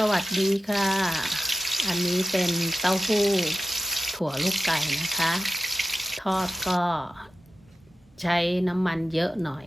สวัสดีค่ะ อันนี้เป็นเต้าหู้ถั่วลูกไก่นะคะ ทอดก็ใช้น้ำมันเยอะหน่อย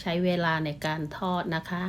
ใช้เวลาในการทอดนะคะ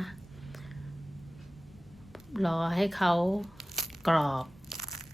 รอให้เขากรอบ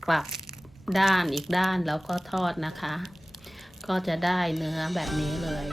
กลับด้านอีกด้านแล้วก็ทอดนะคะ ก็จะได้เนื้อแบบนี้เลย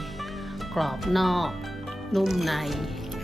กรอบนอก นุ่มใน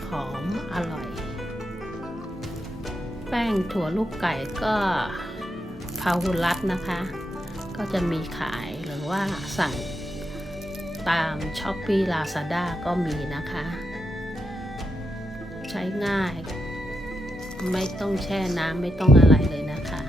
หอมอร่อย แป้งถั่วลูกไก่ก็พาหุรัตนะคะ ก็จะมีขายหรือว่าสั่งตามช้อปปี้ลาซาด้าก็มีนะคะ ใช้ง่าย ไม่ต้องแช่น้ำไม่ต้องอะไรเลยนะคะ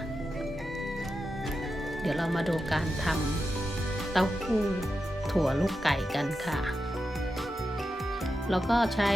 เดี๋ยวเรามาดูการทำเต้าหู้ถั่วลูกไก่กันค่ะ แล้วก็ใช้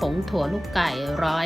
ผงถั่วลูกไก่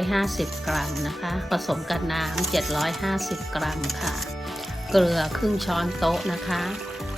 150 กรัมนะคะ ผสมกับน้ำ750 กรัมค่ะ เกลือครึ่งช้อนโต๊ะนะคะ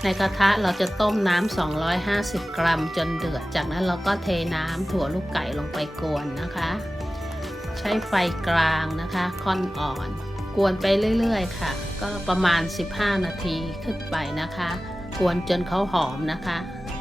ในกระทะเราจะต้มน้ำ250 กรัมจนเดือด จากนั้นเราก็เทน้ำถั่วลูกไก่ลงไปกวนนะคะ ใช้ไฟกลางนะคะค่อนอ่อน กวนไปเรื่อยๆ ค่ะ ก็ประมาณ 15 นาทีขึ้นไปนะคะ กวนจนเขาหอมนะคะ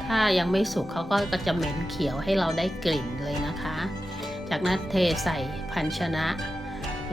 ถ้ายังไม่สุกเขาก็จะเหม็นเขียวให้เราได้กลิ่นเลยนะคะ จากนั้นเทใส่ภาชนะ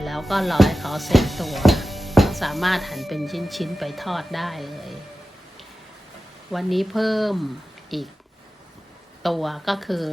แล้วก็รอให้เขาเซ็ตตัว สามารถหั่นเป็นชิ้นๆไปทอดได้เลย วันนี้เพิ่มอีกตัวก็คือ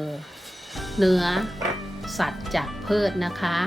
เนื้อสัตว์จากพืชนะคะ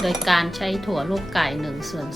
โดยการใช้ถั่วลูกไก่1ส่วน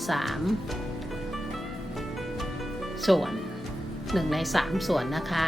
3ส่วน 1 ใน 3 ส่วนนะคะ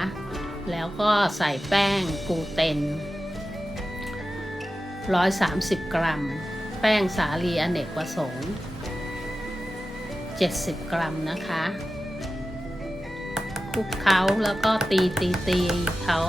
แล้วก็ใส่แป้งกลูเตน 130 กรัม แป้งสาลีอเนกประสงค์ 70 กรัมนะคะคลุกเขาแล้วก็ตีตีตีเขา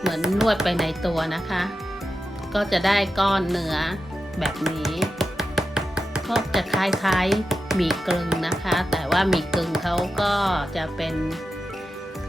เหมือนนวดไปในตัวนะคะ ก็จะได้ก้อนเนื้อแบบนี้ ก็จะคล้ายๆมีกลึงนะคะ แต่ว่ามีกลึงเขาก็จะเป็น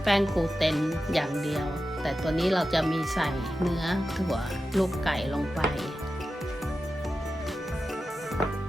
แป้งกูเตนอย่างเดียว แต่ตัวนี้เราจะมีใส่เนื้อถั่วลูกไก่ลงไป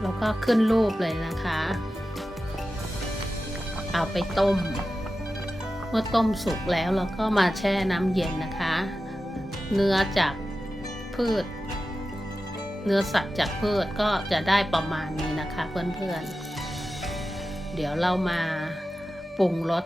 แล้วก็ขึ้นรูปเลยนะคะ เอาไปต้ม เมื่อต้มสุกแล้วเราก็มาแช่น้ำเย็นนะคะ เนื้อจากพืช เนื้อสัตว์จากพืชก็จะได้ประมาณนี้นะคะเพื่อนๆเดี๋ยวเรามาปรุงรส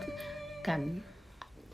กัน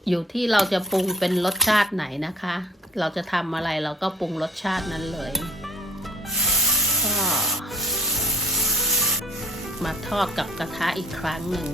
อยู่ที่เราจะปรุงเป็นรสชาติไหนนะคะ เราจะทำอะไรเราก็ปรุงรสชาตินั้นเลย ก็มาทอดกับกระทะอีกครั้งหนึ่ง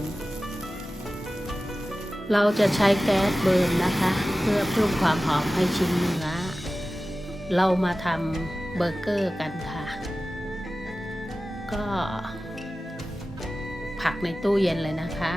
เราจะใช้แก๊สเบิร์นนะคะ เพื่อเพิ่มความหอมให้ชิ้นเนื้อ เรามาทำเบอร์เกอร์กันค่ะ ก็ผักในตู้เย็นเลยนะคะ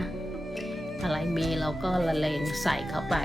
อะไรมีเราก็ละเลงใส่เข้าไป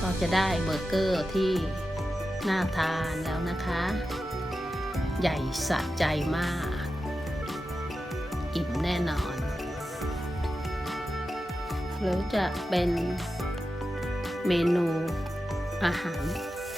ก็จะได้เบอร์เกอร์ที่น่าทานแล้วนะคะ ใหญ่สะใจมาก อิ่มแน่นอน หรือจะเป็นเมนูอาหาร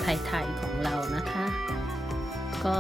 ไทยๆของเรานะคะ ก็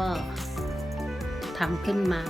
ทำขึ้นมา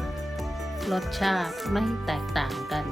รสชาติไม่แตกต่างกัน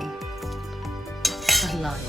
อร่อย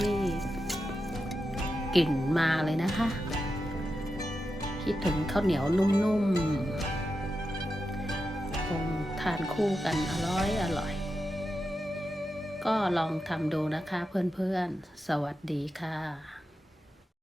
นี่กลิ่นมาเลยนะคะ คิดถึงข้าวเหนียวนุ่มๆคงทานคู่กันอร่อยอร่อย ก็ลองทำดูนะคะเพื่อนๆ สวัสดีค่ะ